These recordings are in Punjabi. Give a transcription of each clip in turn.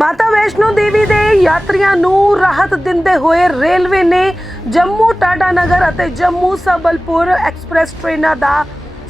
ਮਾਤਾ ਵੈਸ਼ਨੋ ਦੇਵੀ ਦੇ ਯਾਤਰੀਆਂ ਨੂੰ ਰਾਹਤ ਦਿੰਦੇ ਹੋਏ ਰੇਲਵੇ ਨੇ ਜੰਮੂ ਟਾਟਾ ਨਗਰ ਅਤੇ ਜੰਮੂ ਸਬਲਪੁਰ ਐਕਸਪ੍ਰੈਸ ਟ੍ਰੇਨਾਂ ਦਾ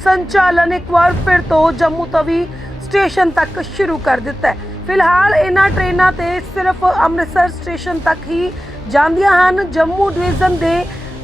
ਸੰਚਾਲਨ ਇੱਕ ਵਾਰ ਫਿਰ ਤੋਂ ਜੰਮੂ ਤਵੀ ਸਟੇਸ਼ਨ ਤੱਕ ਸ਼ੁਰੂ ਕਰ ਦਿੱਤਾ ਹੈ। ਫਿਲਹਾਲ ਇਹਨਾਂ ਟ੍ਰੇਨਾਂ ਤੇ ਸਿਰਫ ਅੰਮ੍ਰਿਤਸਰ ਸਟੇਸ਼ਨ ਤੱਕ ਹੀ ਜਾਂਦੀਆਂ ਹਨ। ਜੰਮੂ ਡਿਵੀਜ਼ਨ ਦੇ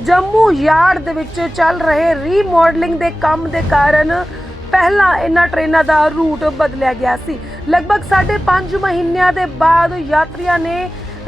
ਜੰਮੂ ਯਾਰਡ ਦੇ ਵਿੱਚ ਚੱਲ ਰਹੇ ਰੀਮਾਡਲਿੰਗ ਦੇ ਕੰਮ ਦੇ ਕਾਰਨ ਪਹਿਲਾਂ ਇਹਨਾਂ ਟ੍ਰੇਨਾਂ ਦਾ ਰੂਟ ਬਦਲਿਆ ਗਿਆ ਸੀ। ਲਗਭਗ 5.5 ਮਹੀਨਿਆਂ ਦੇ ਬਾਅਦ ਯਾਤਰੀਆਂ ਨੇ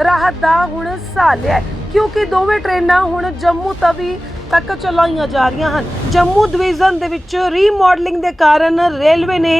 ਰਾਹਤ ਦਾ ਹੁਣ ਸਾਹ ਲਿਆ ਕਿਉਂਕਿ ਦੋਵੇਂ ਟ੍ਰੇਨਾਂ ਹੁਣ ਜੰਮੂ ਤਵੀ ਤੱਕ ਚਲਾਈਆਂ ਜਾ ਰਹੀਆਂ ਹਨ। ਜੰਮੂ ਡਿਵੀਜ਼ਨ ਦੇ ਵਿੱਚ ਰੀਮਾਡਲਿੰਗ ਦੇ ਕਾਰਨ ਰੇਲਵੇ ਨੇ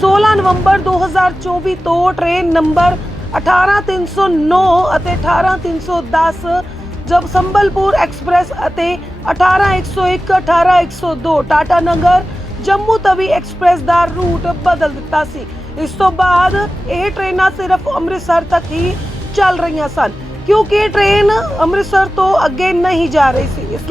16 ਨਵੰਬਰ 2024 ਤੋਂ ਟ੍ਰੇਨ ਨੰਬਰ 18309 ਅਤੇ 18310 ਜਬ ਸੰਬਲਪੁਰ ਐਕਸਪ੍ਰੈਸ ਅਤੇ 18101 18102 ਟਾਟਾ ਨਗਰ ਜੰਮੂ ਤਵੀ ਐਕਸਪ੍ਰੈਸ ਦਾ ਰੂਟ ਬਦਲ ਦਿੱਤਾ ਸੀ। ਇਸ ਤੋਂ ਬਾਅਦ ਇਹ ਟ੍ਰੇਨਾਂ ਸਿਰਫ ਅੰਮ੍ਰਿਤਸਰ ਤੱਕ ਹੀ ਚੱਲ ਰਹੀਆਂ ਸਨ, ਕਿਉਂਕਿ ਇਹ ਟ੍ਰੇਨ ਅੰਮ੍ਰਿਤਸਰ ਤੋਂ ਅੱਗੇ ਨਹੀਂ ਜਾ ਰਹੀ ਸੀ। ਇਸ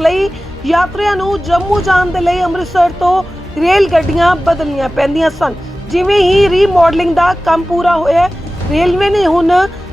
ਲਈ ਯਾਤਰੀਆਂ ਨੂੰ ਜੰਮੂ ਜਾਣ ਦੇ ਲਈ ਅੰਮ੍ਰਿਤਸਰ ਤੋਂ ਰੇਲ ਗੱਡੀਆਂ ਬਦਲਣੀਆਂ ਪੈਂਦੀਆਂ ਸਨ। ਜਿਵੇਂ ਹੀ ਰੀਮਾਡਲਿੰਗ ਦਾ ਕੰਮ ਪੂਰਾ ਹੋਇਆ, ਰੇਲਵੇ ਨੇ ਹੁਣ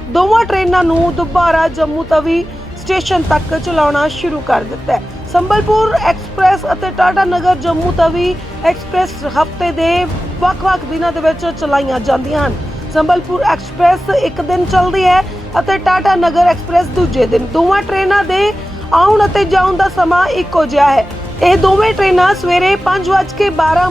ਦੋਵਾਂ ਟ੍ਰੇਨਾਂ ਨੂੰ ਦੁਬਾਰਾ ਜੰਮੂ ਤਵੀ ਸਟੇਸ਼ਨ ਤੱਕ ਚਲਾਉਣਾ ਸ਼ੁਰੂ ਕਰ ਦਿੱਤਾ ਹੈ। ਸੰਬਲਪੁਰ ਐਕਸਪ੍ਰੈਸ ਅਤੇ ਟਾਟਾ ਨਗਰ ਜੰਮੂ ਤਵੀ ਐਕਸਪ੍ਰੈਸ ਹਫ਼ਤੇ ਦੇ ਵੱਖ-ਵੱਖ ਦਿਨਾਂ ਦੇ ਵਿੱਚ ਚਲਾਈਆਂ ਜਾਂਦੀਆਂ ਹਨ। ਸੰਬਲਪੁਰ ਐਕਸਪ੍ਰੈਸ ਇੱਕ ਦਿਨ ਚੱਲਦੀ ਹੈ ਅਤੇ ਟਾਟਾ ਨਗਰ ਐਕਸਪ੍ਰੈਸ ਦੂਜੇ ਦਿਨ। ਦੋਵਾਂ ਟ੍ਰੇਨਾਂ ਦੇ ਆਉਣ ਅਤੇ ਜਾਣ ਦਾ ਸਮਾਂ ਇੱਕੋ ਜਿਹਾ ਹੈ। ਇਹ ਦੋਵੇਂ ਟ੍ਰੇਨਾਂ ਸਵੇਰੇ 5:12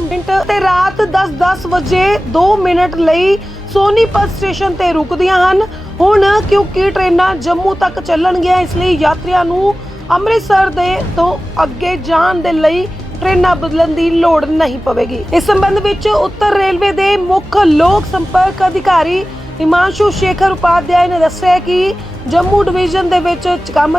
ਮਿੰਟ ਤੇ ਰਾਤ 10:10 ਵਜੇ 2 ਮਿੰਟ ਲਈ ਸੋਨੀਪਤ ਸਟੇਸ਼ਨ ਤੇ ਰੁਕਦੀਆਂ ਹਨ। ਹੁਣ ਕਿਉਂਕਿ ਟ੍ਰੇਨਾਂ ਜੰਮੂ ਤੱਕ ਚੱਲਣਗੀਆਂ, ਇਸ ਲਈ ਯਾਤਰੀਆਂ ਨੂੰ ਅੰਮ੍ਰਿਤਸਰ ਦੇ ਤੋਂ ਅੱਗੇ ਜਾਣ ਦੇ ਲਈ ਟ੍ਰੇਨਾਂ ਬਦਲਣ ਦੀ ਲੋੜ ਨਹੀਂ ਪਵੇਗੀ। ਇਸ ਸੰਬੰਧ ਵਿੱਚ ਉੱਤਰ ਰੇਲਵੇ ਦੇ ਮੁੱਖ ਲੋਕ ਸੰਪਰਕ ਅਧਿਕਾਰੀ ਹਿਮਾਂਸ਼ੂ ਸ਼ੇਖਰ ਉਪਾਧਿਆਏ ਨੇ ਦੱਸਿਆ ਕਿ ਜੰਮੂ ਡਿਵੀਜ਼ਨ ਦੇ ਵਿੱਚ ਕੰਮ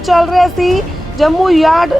ਚੱਲ ਰਿਹਾ ਸੀ। ਜੰਮੂ ਯਾਰਡ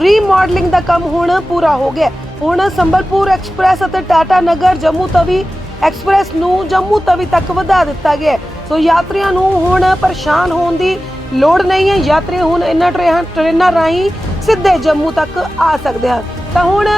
ਰੀਮਾਡਲਿੰਗ ਦਾ ਕੰਮ ਹੁਣ ਪੂਰਾ ਹੋ ਗਿਆ। ਹੁਣ ਸੰਬਲਪੁਰ ਐਕਸਪ੍ਰੈਸ ਅਤੇ ਟਾਟਾ ਨਗਰ ਜੰਮੂ ਤਵੀ ਐਕਸਪ੍ਰੈਸ ਨੂੰ ਜੰਮੂ ਤਵੀ ਤੱਕ ਵਧਾ ਦਿੱਤਾ ਗਿਆ ਸੋ ਯਾਤਰੀਆਂ ਨੂੰ ਹੁਣ ਪਰੇਸ਼ਾਨ ਹੋਣ ਦੀ ਲੋੜ ਨਹੀਂ ਹੈ। ਯਾਤਰੀ ਹੁਣ ਇਹਨਾਂ ਟ੍ਰੇਨ- ਟ੍ਰੇਨਾਂ ਰਾਹੀਂ ਸਿੱਧੇ ਜੰਮੂ ਤੱਕ ਆ ਸਕਦੇ ਹਨ। ਤਾਂ ਹੁਣ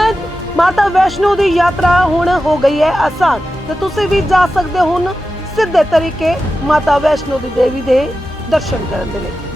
ਮਾਤਾ ਵੈਸ਼ਨੋ ਦੀ ਯਾਤਰਾ ਹੁਣ ਹੋ ਗਈ ਹੈ ਆਸਾਨ। ਤੇ ਤੁਸੀਂ ਵੀ ਜਾ ਸਕਦੇ ਹੋ ਹੁਣ ਸਿੱਧੇ ਤਰੀਕੇ ਮਾਤਾ ਵੈਸ਼ਨੋ ਦੀ ਦੇਵੀ ਦੇ ਦਰਸ਼ਨ ਕਰਨ ਦੇ ਲਈ।